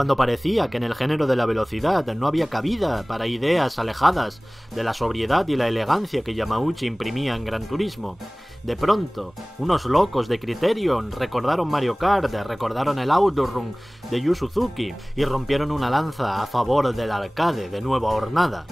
cuando parecía que en el género de la velocidad no había cabida para ideas alejadas de la sobriedad y la elegancia que Yamauchi imprimía en Gran Turismo. De pronto, unos locos de Criterion recordaron Mario Kart, recordaron el Run de Yu Suzuki y rompieron una lanza a favor del arcade de nueva hornada.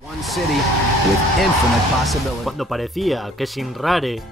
Cuando parecía que sin Rare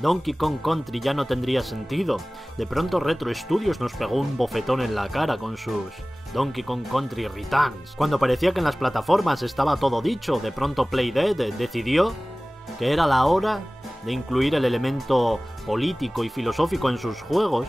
Donkey Kong Country ya no tendría sentido. De pronto Retro Studios nos pegó un bofetón en la cara con sus Donkey Kong Country Returns. Cuando parecía que en las plataformas estaba todo dicho, de pronto Playdead decidió que era la hora de incluir el elemento político y filosófico en sus juegos,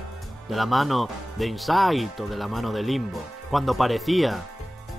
de la mano de Insight o de la mano de Limbo. Cuando parecía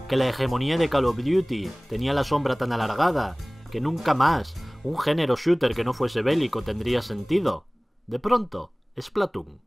que la hegemonía de Call of Duty tenía la sombra tan alargada que nunca más un género shooter que no fuese bélico tendría sentido. De pronto, Splatoon.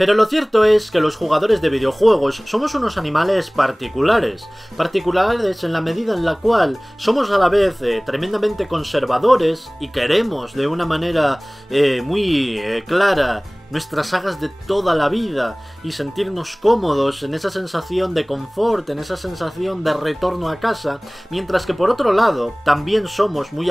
Pero lo cierto es que los jugadores de videojuegos somos unos animales particulares, particulares en la medida en la cual somos a la vez eh, tremendamente conservadores y queremos de una manera eh, muy eh, clara nuestras sagas de toda la vida y sentirnos cómodos en esa sensación de confort, en esa sensación de retorno a casa, mientras que por otro lado también somos muy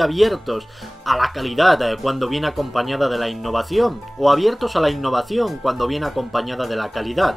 abiertos a la calidad eh, cuando viene acompañada de la innovación, o abiertos a la innovación cuando viene acompañada de la calidad.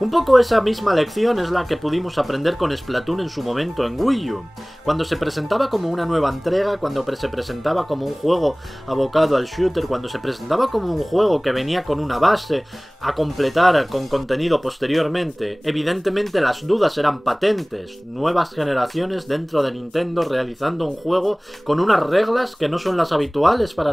Un poco esa misma lección es la que pudimos aprender con Splatoon en su momento en Wii U. Cuando se presentaba como una nueva entrega, cuando se presentaba como un juego abocado al shooter, cuando se presentaba como un juego que venía con una base a completar con contenido posteriormente, evidentemente las dudas eran patentes. Nuevas generaciones dentro de Nintendo realizando un juego con unas reglas que no son las habituales para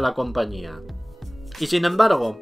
la compañía. Y sin embargo,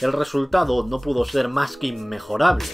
el resultado no pudo ser más que inmejorable.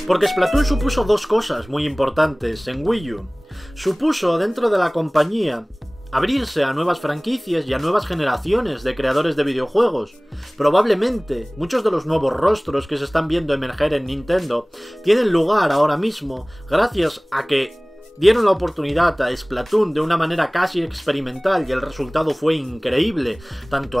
Porque Splatoon supuso dos cosas muy importantes en Wii U. Supuso dentro de la compañía abrirse a nuevas franquicias y a nuevas generaciones de creadores de videojuegos. Probablemente muchos de los nuevos rostros que se están viendo emerger en Nintendo tienen lugar ahora mismo gracias a que dieron la oportunidad a Splatoon de una manera casi experimental y el resultado fue increíble, tanto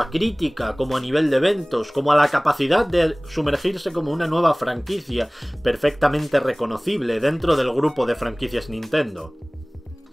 a crítica como a nivel de eventos, como a la capacidad de sumergirse como una nueva franquicia perfectamente reconocible dentro del grupo de franquicias Nintendo.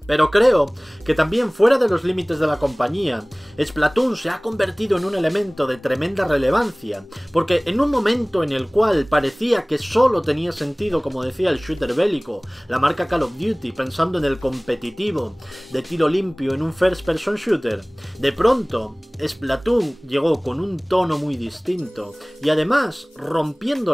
Pero creo que también fuera de los límites de la compañía, Splatoon se ha convertido en un elemento de tremenda relevancia, porque en un momento en el cual parecía que solo tenía sentido, como decía el shooter bélico, la marca Call of Duty, pensando en el competitivo de tiro limpio en un first person shooter, de pronto Splatoon llegó con un tono muy distinto y además rompiendo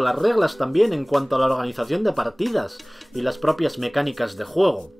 las reglas también en cuanto a la organización de partidas y las propias mecánicas de juego.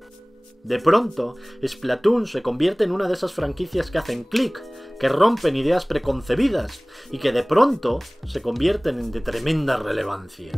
De pronto, Splatoon se convierte en una de esas franquicias que hacen clic, que rompen ideas preconcebidas y que de pronto se convierten en de tremenda relevancia.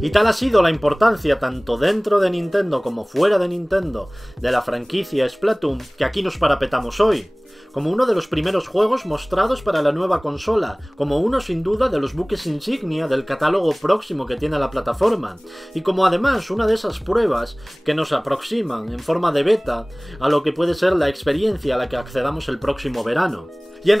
Y tal ha sido la importancia tanto dentro de Nintendo como fuera de Nintendo de la franquicia Splatoon que aquí nos parapetamos hoy como uno de los primeros juegos mostrados para la nueva consola, como uno sin duda de los buques insignia del catálogo próximo que tiene la plataforma, y como además una de esas pruebas que nos aproximan en forma de beta a lo que puede ser la experiencia a la que accedamos el próximo verano. Y en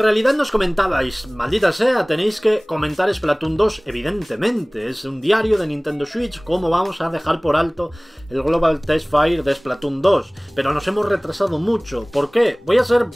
realidad nos comentabais, maldita sea, tenéis que comentar Splatoon 2, evidentemente, es un diario de Nintendo Switch, ¿cómo vamos a dejar por alto el Global Test Fire de Splatoon 2? Pero nos hemos retrasado mucho, ¿por qué? Voy a ser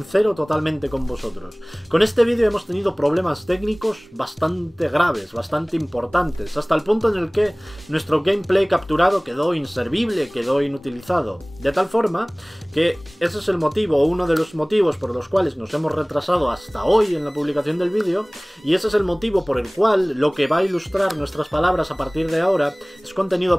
sincero totalmente con vosotros. Con este vídeo hemos tenido problemas técnicos bastante graves, bastante importantes, hasta el punto en el que nuestro gameplay capturado quedó inservible, quedó inutilizado. De tal forma que ese es el motivo, o uno de los motivos por los cuales nos hemos retrasado hasta hoy en la publicación del vídeo y ese es el motivo por el cual lo que va a ilustrar nuestras palabras a partir de ahora es contenido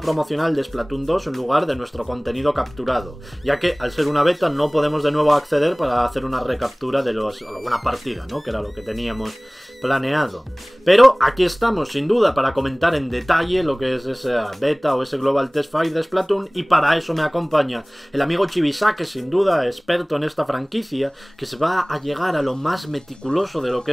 promocional de Splatoon 2 en lugar de nuestro contenido capturado, ya que al ser una beta no podemos de nuevo acceder para hacer una recaptura de los, alguna partida, ¿no? que era lo que teníamos planeado. Pero aquí estamos sin duda para comentar en detalle lo que es esa beta o ese Global Test File de Splatoon y para eso me acompaña el amigo Chibisake, sin duda experto en esta franquicia, que se va a llegar a lo más meticuloso de lo que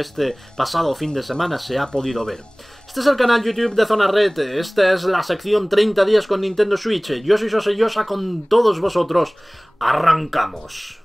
este pasado fin de semana se ha podido ver. Este es el canal YouTube de Zona Red, esta es la sección 30 días con Nintendo Switch, yo soy Soseyosa con todos vosotros, arrancamos.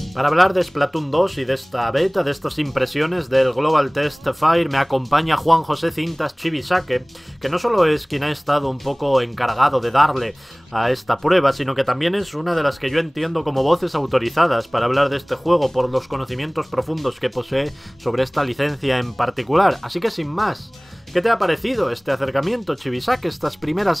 Para hablar de Splatoon 2 y de esta beta, de estas impresiones del Global Test Fire, me acompaña Juan José Cintas Chivisake, que no solo es quien ha estado un poco encargado de darle a esta prueba, sino que también es una de las que yo entiendo como voces autorizadas para hablar de este juego por los conocimientos profundos que posee sobre esta licencia en particular. Así que sin más, ¿Qué te ha parecido este acercamiento, Chivisake, estas primeras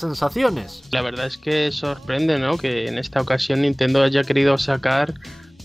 sensaciones? La verdad es que sorprende, ¿no? Que en esta ocasión Nintendo haya querido sacar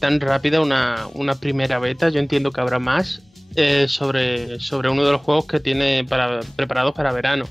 tan rápida una, primera beta. Yo entiendo que habrá más eh, sobre, sobre uno de los juegos que tiene para, preparados para verano.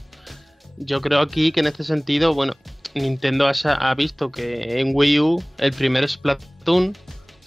Yo creo aquí que en este sentido, bueno, Nintendo ha, visto que en Wii U el primer Splatoon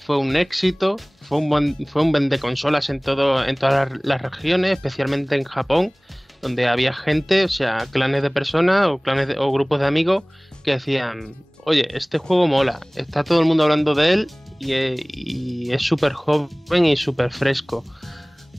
fue un éxito, fue un buen, fue un vende consolas en todo, en todas las, regiones, especialmente en Japón, donde había gente, o sea, clanes de personas o clanes o grupos de amigos que decían, oye, este juego mola, está todo el mundo hablando de él y, es súper joven y súper fresco.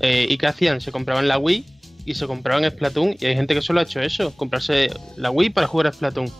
Eh, ¿Y qué hacían? Se compraban la Wii y se compraban Splatoon y hay gente que solo ha hecho eso, comprarse la Wii para jugar a Splatoon.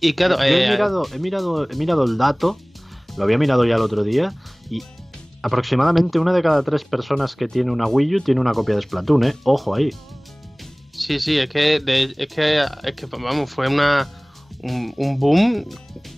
Y claro, he, eh, mirado, he, mirado, he mirado el dato, lo había mirado ya el otro día, y aproximadamente una de cada tres personas que tiene una Wii U tiene una copia de Splatoon, ¿eh? Ojo ahí. Sí, sí, es que, es que, es que vamos, fue una, un, boom,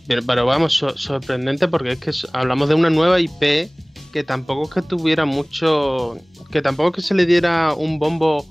pero, vamos, sorprendente porque es que hablamos de una nueva IP que tampoco es que tuviera mucho, que tampoco es que se le diera un bombo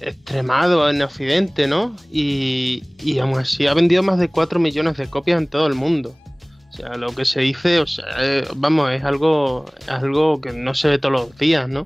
extremado en Occidente, ¿no? Y, y aún así ha vendido más de 4 millones de copias en todo el mundo. O sea, lo que se dice, o sea, eh, vamos, es algo, algo que no se ve todos los días, ¿no?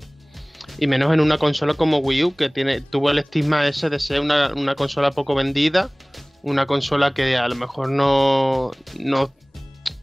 Y menos en una consola como Wii U, que tiene, tuvo el estigma ese de ser una, una consola poco vendida una consola que a lo mejor no, no,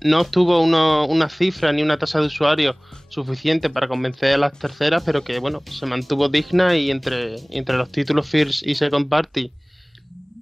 no obtuvo una cifra ni una tasa de usuario suficiente para convencer a las terceras, pero que bueno, se mantuvo digna y entre, entre los títulos First y Second Party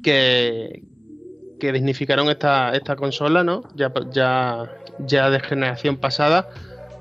que, que dignificaron esta, esta consola, ¿no? Ya, ya, ya de generación pasada,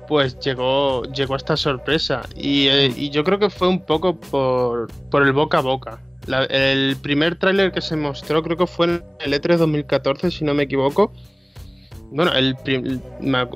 pues llegó, llegó esta sorpresa. Y, eh, y yo creo que fue un poco por, por el boca a boca el primer tráiler que se mostró creo que fue en el E3 2014, si no me equivoco. Bueno, el,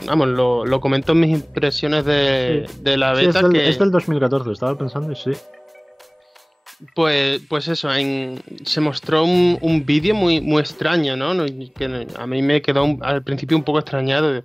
vamos, lo, lo comento en mis impresiones de, la beta. es, del, que, es, del, 2014, estaba pensando y sí. Pues, pues eso, se mostró un, vídeo muy, muy extraño, ¿no? Que a mí me quedó al principio un poco extrañado.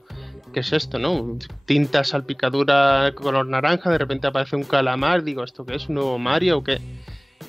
¿Qué es esto, no? Tinta salpicadura color naranja, de repente aparece un calamar. Digo, ¿esto qué es? ¿Un nuevo Mario o qué?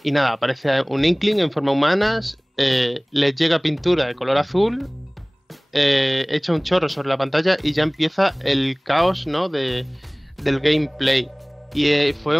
Y nada, aparece un Inkling en forma humana, eh, le llega pintura de color azul, eh, echa un chorro sobre la pantalla y ya empieza el caos ¿no? de, del gameplay. Y eh, fue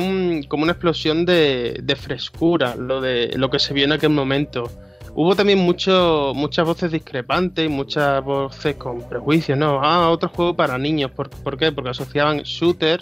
como una explosión de, frescura lo, de, lo que se vio en aquel momento. Hubo también mucho, muchas voces discrepantes, muchas voces con prejuicios, ¿no? Ah, otro juego para niños. ¿Por, ¿por qué? Porque asociaban shooter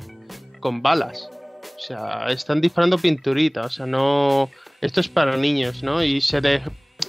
con balas. O sea, están disparando pinturitas, o sea, no... Esto es para niños, ¿no? Y se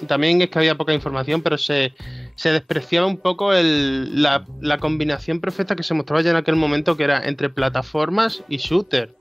también es que había poca información, pero se, despreciaba un poco la, combinación perfecta que se mostraba ya en aquel momento, que era entre plataformas y shooter.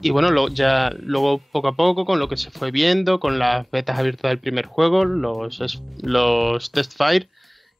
Y bueno, ya luego poco a poco, con lo que se fue viendo, con las betas abiertas del primer juego, los, los test fire,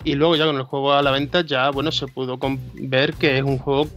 y luego ya con el juego a la venta ya, bueno, se pudo ver que es un juego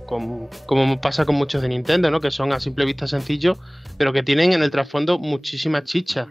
como pasa con muchos de Nintendo, ¿no? Que son a simple vista sencillos, pero que tienen en el trasfondo muchísima chicha.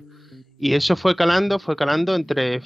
Y eso fue calando, fue calando entre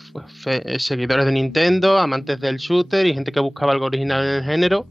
seguidores de Nintendo, amantes del shooter y gente que buscaba algo original en el género.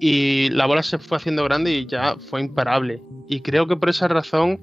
Y la bola se fue haciendo grande y ya fue imparable. Y creo que por esa razón,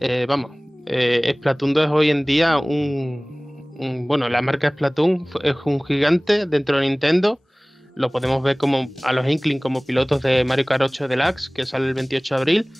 eh, vamos, eh, Splatoon 2 es hoy en día un, bueno, la marca Splatoon es un gigante dentro de Nintendo. Lo podemos ver como a los Inkling como pilotos de Mario Kart 8 Deluxe, que sale el 28 de abril.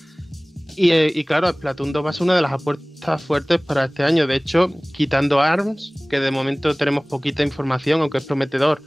Y, eh, claro, Splatoon 2 va a ser una de las apuestas fuertes para este año. De hecho, quitando ARMS, que de momento tenemos poquita información, aunque es prometedor,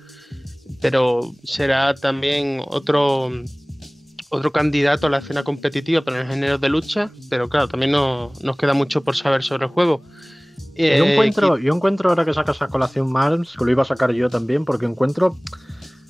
pero será también otro, otro candidato a la escena competitiva para el género de lucha. Pero claro, también nos queda mucho por saber sobre el juego. Eh, yo, encuentro, yo encuentro ahora que sacas a colación Marms, que lo iba a sacar yo también, porque encuentro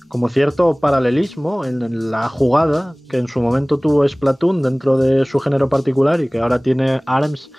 como cierto paralelismo en la jugada que en su momento tuvo Splatoon dentro de su género particular y que ahora tiene ARMS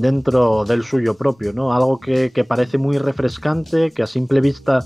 dentro del suyo propio, ¿no? Algo que, parece muy refrescante, que a simple vista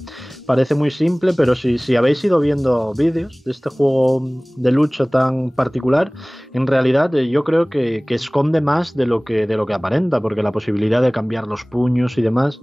parece muy simple, pero si, si habéis ido viendo vídeos de este juego de lucha tan particular, en realidad eh, yo creo que, esconde más de lo que, de lo que aparenta, porque la posibilidad de cambiar los puños y demás,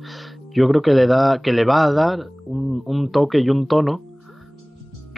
yo creo que le da, que le va a dar un, un toque y un tono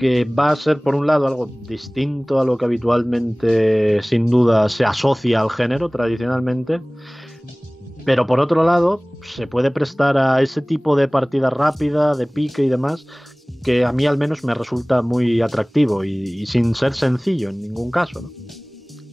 que va a ser por un lado algo distinto a lo que habitualmente sin duda se asocia al género tradicionalmente, pero por otro lado se puede prestar a ese tipo de partida rápida, de pique y demás, que a mí al menos me resulta muy atractivo y, sin ser sencillo en ningún caso.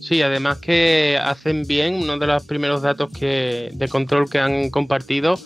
Sí, además que hacen bien, uno de los primeros datos que, de control que han compartido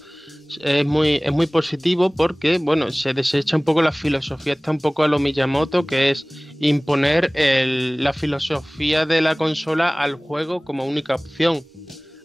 es muy, es muy positivo porque, bueno, se desecha un poco la filosofía, está un poco a lo Miyamoto, que es imponer la filosofía de la consola al juego como única opción.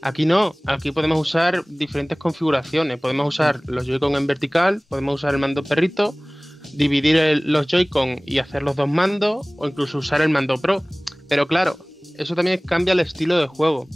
Aquí no, aquí podemos usar diferentes configuraciones. Podemos usar los Joy-Con en vertical, podemos usar el mando perrito, dividir los Joy-Con y hacer los dos mandos, o incluso usar el mando Pro. Pero claro, eso también cambia el estilo de juego.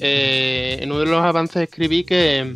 Eh, en uno de los avances escribí que,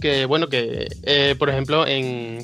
que, bueno, que eh, por ejemplo, en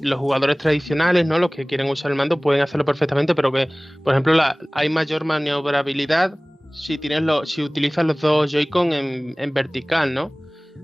los jugadores tradicionales, ¿no? Los que quieren usar el mando pueden hacerlo perfectamente, pero que, por ejemplo, hay mayor maniobrabilidad si tienes los, si utilizas los dos Joy-Con en, vertical, ¿no?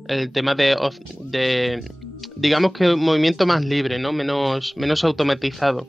El tema de, de, digamos que un movimiento más libre, ¿no? Menos, menos automatizado.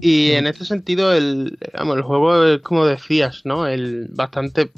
Y en este sentido, el, el juego es como decías, ¿no? El bastante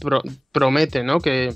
promete, ¿no? Que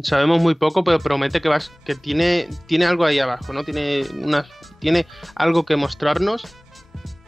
sabemos muy poco, pero promete que vas, que tiene, tiene algo ahí abajo, ¿no? Tiene una, tiene algo que mostrarnos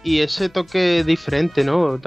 y ese toque diferente, ¿no?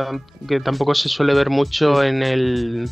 que tampoco se suele ver mucho en el,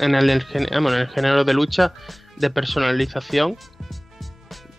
en el, en el género de lucha de personalización.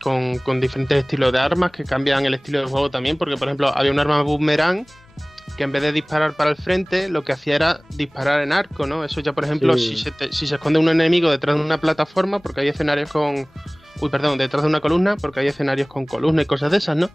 Con, con, diferentes estilos de armas que cambian el estilo de juego también, porque por ejemplo había un arma boomerang que en vez de disparar para el frente, lo que hacía era disparar en arco, ¿no? Eso ya, por ejemplo, si, se si se esconde un enemigo detrás de una plataforma, porque hay escenarios con... Uy, perdón, detrás de una columna, porque hay escenarios con columna y cosas de esas, ¿no?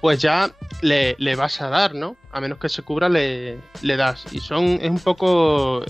Pues ya le, vas a dar, ¿no? A menos que se cubra, le, le das. Y son, es un poco...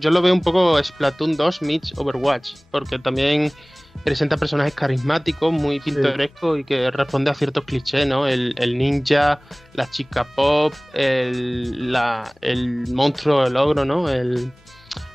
Yo lo veo un poco Splatoon 2 meets Overwatch, porque también presenta personajes carismáticos, muy pintorescos y que responde a ciertos clichés, ¿no? El, ninja, la chica pop, el, el monstruo, el ogro, ¿no? El,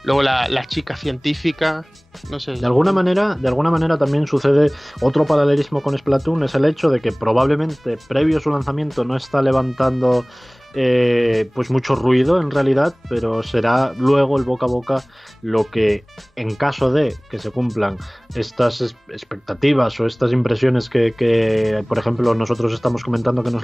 luego la, chica científica, no sé. De alguna manera, de alguna manera también sucede otro paralelismo con Splatoon, es el hecho de que probablemente previo a su lanzamiento no está levantando eh, pues mucho ruido en realidad, pero será luego el boca a boca lo que en caso de que se cumplan estas expectativas o estas impresiones que, por ejemplo nosotros estamos comentando que nos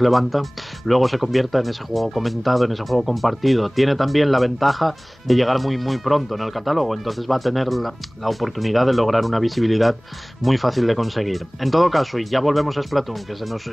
levantan, luego se convierta en ese juego comentado, en ese juego compartido. Tiene también la ventaja de llegar muy muy pronto en el catálogo, entonces va a tener la, oportunidad de lograr una visibilidad muy fácil de conseguir. En todo caso, y ya volvemos a Splatoon, que se nos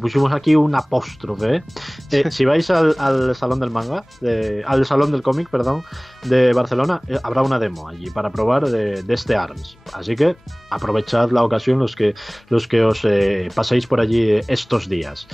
pusimos aquí un apóstrofe, ¿eh? Eh, si vais a al, salón del manga, al salón del cómic, perdón, de Barcelona, eh, habrá una demo allí para probar de, este ARMS. Así que aprovechad la ocasión los que, los que os eh, paséis por allí estos días.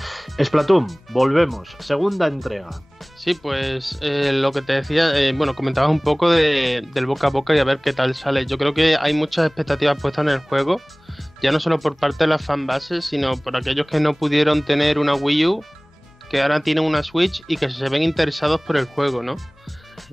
Splatoon, volvemos, segunda entrega. Sí, pues eh, lo que te decía, bueno, comentabas un poco del boca a boca y a ver qué tal sale. Yo creo que hay muchas expectativas puestas en el juego, ya no solo por parte de las fanbases, sino por aquellos que no pudieron tener una Wii U que ahora tienen una Switch y que se ven interesados por el juego, ¿no?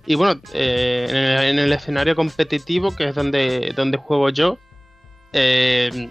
Y bueno, eh, en, el, escenario competitivo, que es donde, donde juego yo, eh,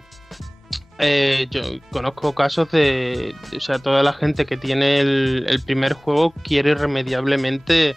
eh, yo conozco casos de, o sea, toda la gente que tiene el, el, primer juego quiere irremediablemente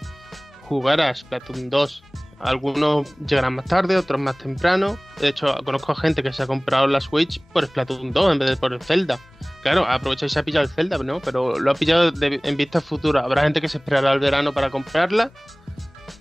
jugar a Splatoon 2. Algunos llegarán más tarde, otros más temprano. De hecho, conozco gente que se ha comprado la Switch por Splatoon 2 en vez de por el Zelda. Claro, aprovecha y se ha pillado el Zelda, ¿no? Pero lo ha pillado en vista futura. Habrá gente que se esperará al verano para comprarla.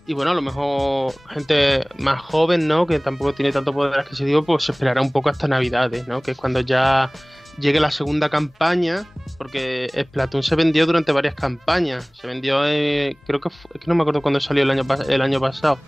Y bueno, a lo mejor gente más joven, ¿no? Que tampoco tiene tanto poder adquisitivo, pues se esperará un poco hasta Navidades, ¿no? Que es cuando ya llegue la segunda campaña, porque Splatoon se vendió durante varias campañas. Se vendió, creo que, es que no me acuerdo cuándo salió el año, el año pasado,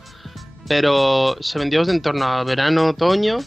pero se vendió en torno a verano, otoño,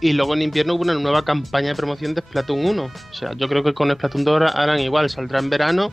y luego en invierno hubo una nueva campaña de promoción de Splatoon 1. O sea, yo creo que con Splatoon 2 harán igual, saldrá en verano.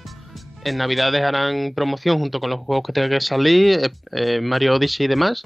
En Navidades harán promoción junto con los juegos que tengan que salir, eh, eh, Mario Odyssey y demás.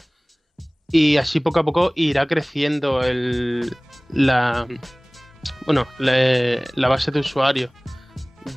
y así poco a poco irá creciendo el, la, bueno, la, base de usuarios.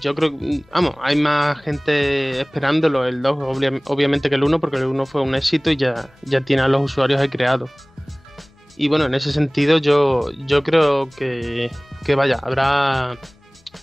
Yo creo que, vamos, hay más gente esperándolo, el 2 obviamente que el 1, porque el 1 fue un éxito y ya, ya tiene a los usuarios ahí creados. Y bueno, en ese sentido yo, yo creo que, que vaya, habrá,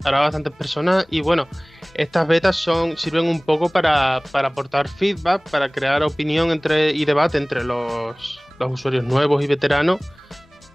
habrá bastantes personas y bueno, estas betas son, sirven un poco para, aportar feedback, para crear opinión entre, y debate entre los, usuarios nuevos y veteranos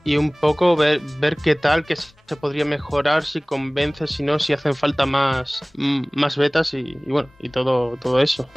y un poco ver, ver qué tal, qué se podría mejorar, si convence, si no, si hacen falta más, más betas y, bueno, y todo, todo eso.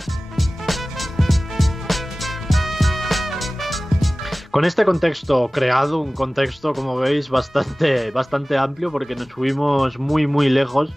Con este contexto creado, un contexto, como veis, bastante, bastante amplio, porque nos fuimos muy, muy lejos,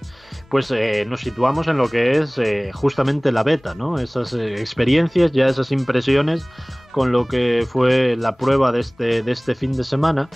pues eh, nos situamos en lo que es eh, justamente la beta, ¿no? Esas eh, experiencias, ya esas impresiones con lo que fue la prueba de este, de este fin de semana.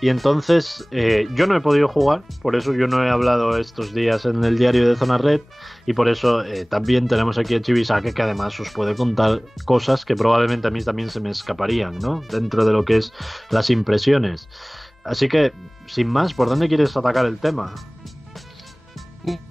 Y entonces eh, yo no he podido jugar, por eso yo no he hablado estos días en el diario de Zona Red y por eso también tenemos aquí a Chibisaque que además os puede contar cosas que probablemente a mí también se me escaparían, ¿no? Dentro de lo que es las impresiones. Así que, sin más, ¿por dónde quieres atacar el tema?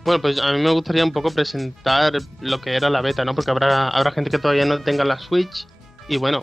Bueno, pues a mí me gustaría un poco presentar lo que era la beta, ¿no? Porque habrá, habrá gente que todavía no tenga la Switch y bueno,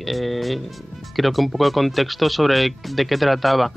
eh, creo que un poco de contexto sobre de qué trataba.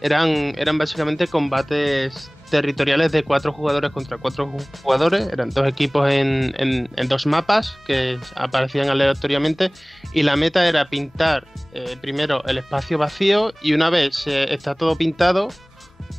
Eran, eran básicamente combates territoriales de cuatro jugadores contra cuatro jugadores. Eran dos equipos en, en, dos mapas que aparecían aleatoriamente. Y la meta era pintar eh, primero el espacio vacío y una vez está todo pintado,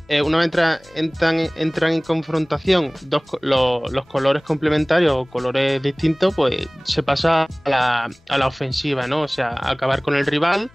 eh, una vez entran, en confrontación dos, los colores complementarios o colores distintos, pues se pasa a la, a la ofensiva, ¿no? O sea, acabar con el rival,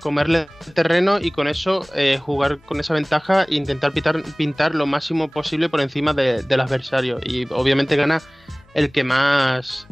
comerle terreno y con eso eh, jugar con esa ventaja e intentar pintar lo máximo posible por encima del adversario. Y obviamente gana el que más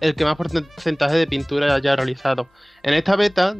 el que más porcentaje de pintura haya realizado. En esta beta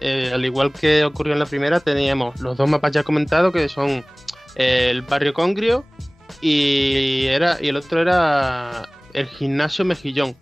eh, al igual que ocurrió en la primera, teníamos los dos mapas ya comentados, que son eh, el barrio Congrio y, era, y el otro era el gimnasio Mejillón.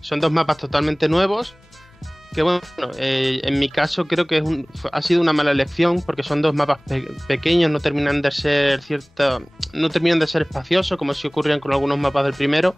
Son dos mapas totalmente nuevos. Que bueno, eh, en mi caso creo que es ha sido una mala elección porque son dos mapas pequeños, no terminan de ser cierta, no terminan de ser espaciosos como si ocurrían con algunos mapas del primero.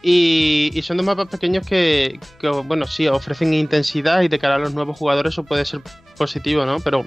Y, son dos mapas pequeños que, bueno, sí, ofrecen intensidad y de cara a los nuevos jugadores eso puede ser positivo, ¿no? Pero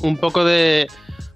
un poco de,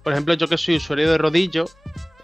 por ejemplo, yo que soy usuario de rodillo,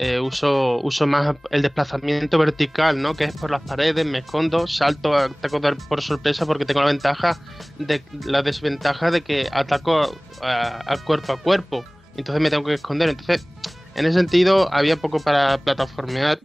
eh, uso, uso más el desplazamiento vertical, ¿no? Que es por las paredes, me escondo, salto, ataco por sorpresa porque tengo la ventaja de la desventaja de que ataco a, cuerpo a cuerpo. Entonces me tengo que esconder. Entonces, en ese sentido, había poco para plataformear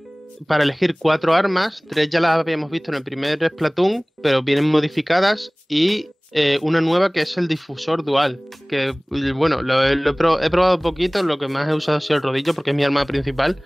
para elegir cuatro armas, tres ya las habíamos visto en el primer Splatoon, pero vienen modificadas y eh, una nueva que es el difusor dual, que bueno, lo, he, probado poquito, lo que más he usado ha sido el rodillo porque es mi arma principal,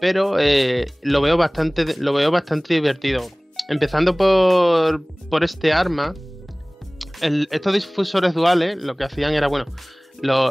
pero eh, lo, veo bastante, lo veo bastante divertido. Empezando por, por este arma, estos difusores duales lo que hacían era, bueno,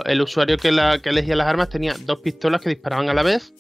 el usuario que, la, que elegía las armas tenía dos pistolas que disparaban a la vez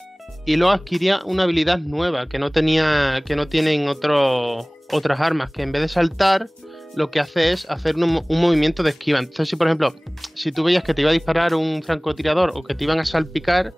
y luego adquiría una habilidad nueva que no tenía que no tienen otras armas que en vez de saltar lo que hace es hacer un, movimiento de esquiva. Entonces si por ejemplo si tú veías que te iba a disparar un francotirador o que te iban a salpicar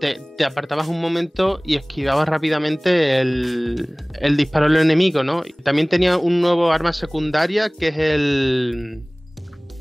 te, apartabas un momento y esquivabas rápidamente el, el disparo del enemigo no también tenía un nuevo arma secundaria que es el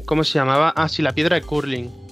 ¿cómo se llamaba? ah sí la piedra de curling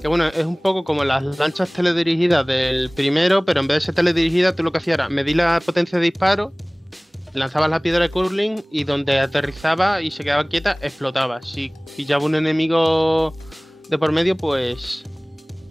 que bueno, es un poco como las lanchas teledirigidas del primero, pero en vez de ser teledirigida, tú lo que hacías era medir la potencia de disparo, lanzabas la piedra de curling y donde aterrizaba y se quedaba quieta, explotaba. Si pillaba un enemigo de por medio, pues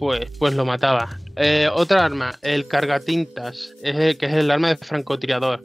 pues, pues lo mataba. Eh, otra arma, el cargatintas, es que es el arma de francotirador.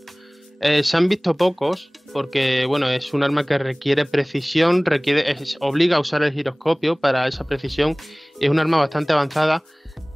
Eh, se han visto pocos, porque bueno, es un arma que requiere precisión, requiere, obliga a usar el giroscopio para esa precisión. Es un arma bastante avanzada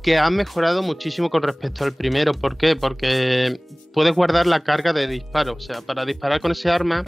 que ha mejorado muchísimo con respecto al primero. ¿Por qué? Porque puedes guardar la carga de disparo. O sea, para disparar con ese arma,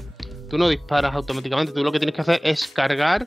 tú no disparas automáticamente. Tú lo que tienes que hacer es cargar.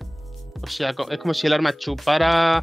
O sea, es como si el arma chupara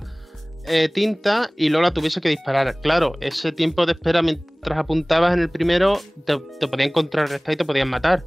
eh, tinta y luego la tuviese que disparar. Claro, ese tiempo de espera mientras apuntabas en el primero te, podían contrarrestar y te podían matar.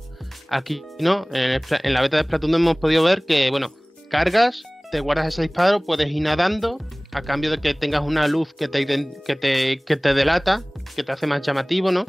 Aquí no, en, la beta de Splatoon hemos podido ver que, bueno, cargas, te guardas ese disparo, puedes ir nadando a cambio de que tengas una luz que te, que te, que te delata, que te hace más llamativo, ¿no?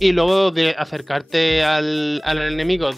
Y luego de acercarte al, al enemigo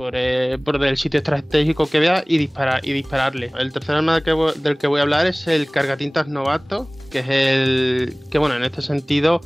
por, eh, el sitio estratégico que veas y, disparar, y dispararle. El tercer arma del que, voy, a hablar es el cargatintas novato, que es el que, bueno, en este sentido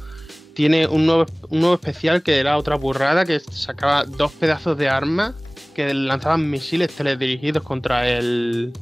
tiene un nuevo, un nuevo especial que era otra burrada, que sacaba dos pedazos de arma que lanzaban misiles teledirigidos contra el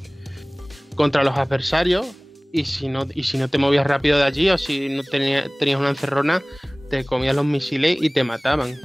contra los adversarios y si no y si no te movías rápido de allí o si no tenías una encerrona te comías los misiles y te mataban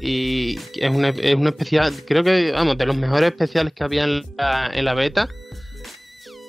y es un, es especial, creo que, vamos, de los mejores especiales que había en la, beta.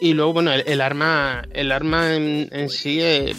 Y luego, bueno, el, arma, el arma en, sí, eh,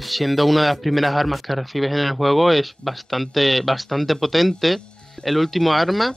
siendo una de las primeras armas que recibes en el juego, es bastante, bastante potente. El último arma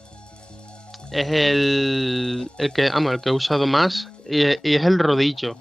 es el, el que, vamos, el que he usado más y, es el rodillo.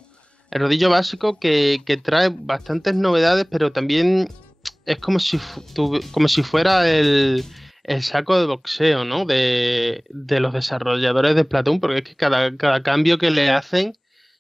El rodillo básico que trae bastantes novedades, pero también es como si, como si fuera el, saco de boxeo, ¿no? De, los desarrolladores de Splatoon, porque es que cada, cada cambio que le hacen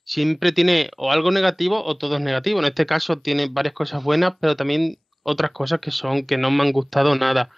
siempre tiene o algo negativo o todo es negativo. En este caso tiene varias cosas buenas, pero también otras cosas que son que no me han gustado nada.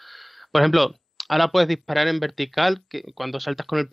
Por ejemplo, ahora puedes disparar en vertical, que cuando saltas con el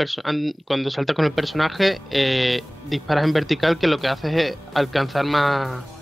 cuando saltas con el personaje, eh, disparas en vertical, que lo que haces es alcanzar más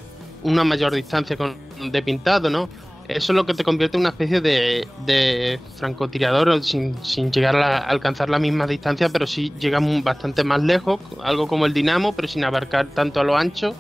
una mayor distancia con, de pintado, ¿no? Eso es lo que te convierte en una especie de, francotirador sin, llegar a, alcanzar la misma distancia, pero sí llega bastante más lejos, algo como el dinamo, pero sin abarcar tanto a lo ancho.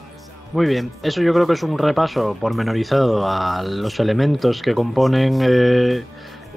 Muy bien, eso yo creo que es un repaso pormenorizado a los elementos que componen eh,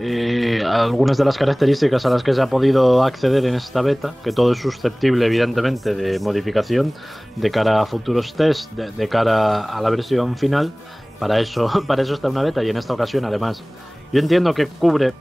eh, algunas de las características a las que se ha podido acceder en esta beta, que todo es susceptible evidentemente de modificación de cara a futuros test, de cara a la versión final para eso, para eso está una beta y en esta ocasión además. Yo entiendo que cubre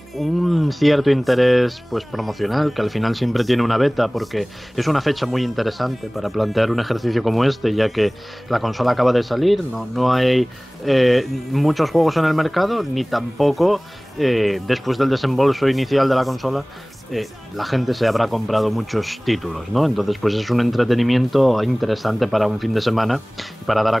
un cierto interés pues promocional que al final siempre tiene una beta porque es una fecha muy interesante para plantear un ejercicio como este ya que la consola acaba de salir no, no hay eh, muchos juegos en el mercado ni tampoco eh, después del desembolso inicial de la consola eh, la gente se habrá comprado muchos títulos, ¿no? Entonces, pues es un entretenimiento interesante para un fin de semana y para dar a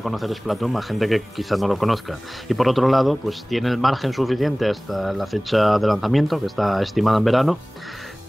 conocer Splatoon a gente que quizá no lo conozca. Y por otro lado, pues tiene el margen suficiente hasta la fecha de lanzamiento, que está estimada en verano,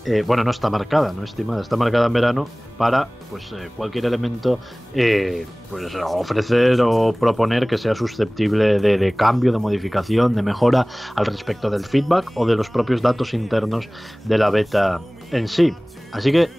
eh, bueno, no está marcada, no estimada, está marcada en verano para pues eh, cualquier elemento eh, pues ofrecer o proponer que sea susceptible de, cambio, de modificación, de mejora al respecto del feedback o de los propios datos internos de la beta en sí. Así que,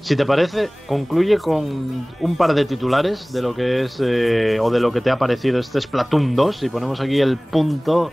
si te parece, concluye con un par de titulares de lo que es o de lo que te ha parecido este Splatoon 2 y ponemos aquí el punto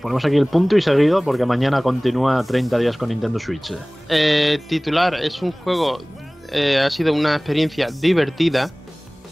ponemos aquí el punto y seguido porque mañana continúa 30 días con Nintendo Switch. Eh, titular, es un juego, eh, ha sido una experiencia divertida,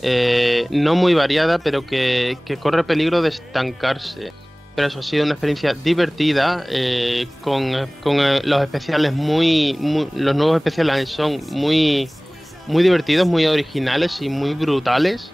eh, no muy variada, pero que, corre peligro de estancarse. Pero eso ha sido una experiencia divertida, con, los especiales muy, Los nuevos especiales son muy, muy divertidos, muy originales y muy brutales.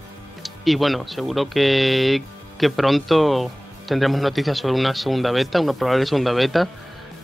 Y bueno, seguro que, que pronto tendremos noticias sobre una segunda beta, una probable segunda beta.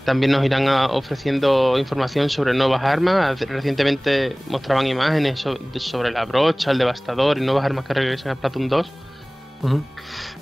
También nos irán ofreciendo información sobre nuevas armas. Recientemente mostraban imágenes sobre la brocha, el devastador y nuevas armas que regresan a Splatoon 2.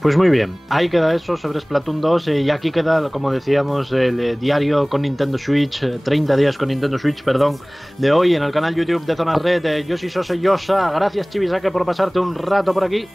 Pues muy bien, ahí queda eso sobre Splatoon 2 y aquí queda, como decíamos, el eh, diario con Nintendo Switch, 30 eh, días con Nintendo Switch, perdón, de hoy en el canal YouTube de Zona Red de Yoshi Sose Yosa. Gracias Chivisake por pasarte un rato por aquí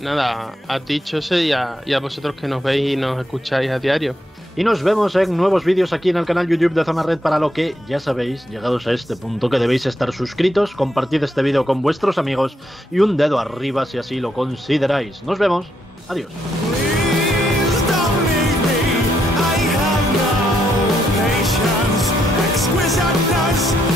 nada, a ti, Chose, y a, y a vosotros que nos veis y nos escucháis a diario. Y nos vemos en nuevos vídeos aquí en el canal YouTube de Zona Red para lo que, ya sabéis, llegados a este punto que debéis estar suscritos, compartid este vídeo con vuestros amigos y un dedo arriba si así lo consideráis. Nos vemos, adiós.